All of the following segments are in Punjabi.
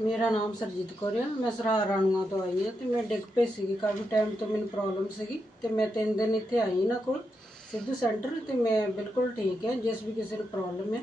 ਮੇਰਾ ਨਾਮ ਸਰਜੀਤ ਕੌਰ ਹੈ ਮੈਂ ਸਰਾਹ ਰਾਣੂਆਂ ਤੋਂ ਆਈ ਹਾਂ ਤੇ ਮੈਂ ਡਿੱਗ ਪਈ ਸੀਗੀ। ਕਾਫੀ ਟਾਈਮ ਤੋਂ ਮੈਨੂੰ ਪ੍ਰੋਬਲਮ ਸੀਗੀ ਤੇ ਮੈਂ ਤਿੰਨ ਦਿਨ ਇੱਥੇ ਆਈ ਇਹਨਾਂ ਕੋਲ ਸਿੱਧੂ ਸੈਂਟਰ ਤੇ ਮੈਂ ਬਿਲਕੁਲ ਠੀਕ ਹੈ ਜਿਸ ਵੀ ਕਿਸੇ ਨੂੰ ਪ੍ਰੋਬਲਮ ਹੈ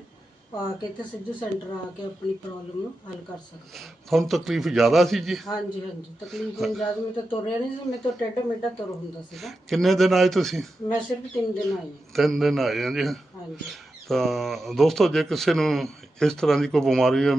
ਆ ਕੇ ਇੱਥੇ ਸਿੱਧੂ ਸੈਂਟਰ ਆ ਕੇ ਆਪਣੀ ਪ੍ਰੋਬਲਮ ਨੂੰ ਹੱਲ ਕਰ ਸਕਦਾ। ਹੈ। ਤੁਹਾਨੂੰ ਤਕਲੀਫ ਜ਼ਿਆਦਾ ਸੀ ਜੀ? ਹਾਂਜੀ ਹਾਂਜੀ। ਤਕਲੀਫ ਨਹੀਂ ਜਦ ਮੈਂ ਤਾਂ ਤੁਰਿਆ ਨਹੀਂ ਸੀ। ਮੈਂ ਤਾਂ ਟੇਢਾ ਮੇਢਾ ਤੁਰ ਹੁੰਦਾ ਸੀਗਾ। ਕਿੰਨੇ ਦਿਨ ਆਏ ਤੁਸੀਂ? ਮੈਂ ਸਿਰਫ ਤਿੰਨ ਦਿਨ ਆਈ ਹਾਂ। ਤਿੰਨ ਦਿਨ ਆਏ ਆ ਜੀ। ਹਾਂਜੀ। ਤਾਂ ਦੋਸਤੋ ਜੇ ਕਿਸੇ ਨੂੰ ਇਸ ਤਰ੍ਹਾਂ ਦੀ ਕੋਈ ਬਿਮਾਰੀ ਹੈ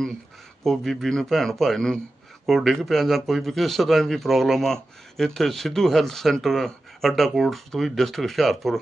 ਕੋਈ ਬੀਬੀ ਨੂੰ ਭੈਣ ਭਾਈ ਨੂੰ ਕੋਈ ਡਿੱਗ ਪਿਆ ਜਾਂ ਕੋਈ ਵੀ ਕਿਸੇ ਤਰ੍ਹਾਂ ਵੀ ਪ੍ਰੋਬਲਮ ਆ ਇੱਥੇ ਸਿੱਧੂ ਹੈਲਥ ਸੈਂਟਰ ਅੱਡਾ ਕੋਟ ਤੋਂ ਡਿਸਟ੍ਰਿਕਟ ਹੁਸ਼ਿਆਰਪੁਰ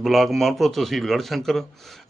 ਬਲਾਕ ਮਾਨਪੁਰ ਤਹਿਸੀਲ ਗੜ੍ਹ ਸ਼ੰਕਰ।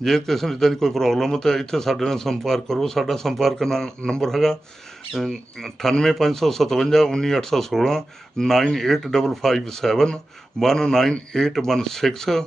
ਜੇ ਕਿਸੇ ਨੂੰ ਇਦਾਂ ਦੀ ਕੋਈ ਪ੍ਰੋਬਲਮ ਹੈ ਤਾਂ ਇੱਥੇ ਸਾਡੇ ਨਾਲ ਸੰਪਰਕ ਕਰੋ। ਸਾਡਾ ਸੰਪਰਕ ਨਾ- ਨੰਬਰ ਹੈਗਾ ਅਮ, 98557 19816 98557 19816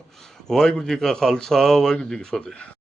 ਵਾਹਿਗੁਰੂ ਜੀ ਕਾ ਖਾਲਸਾ ਵਾਹਿਗੁਰੂ ਜੀ ਕੀ ਫਤਿਹ।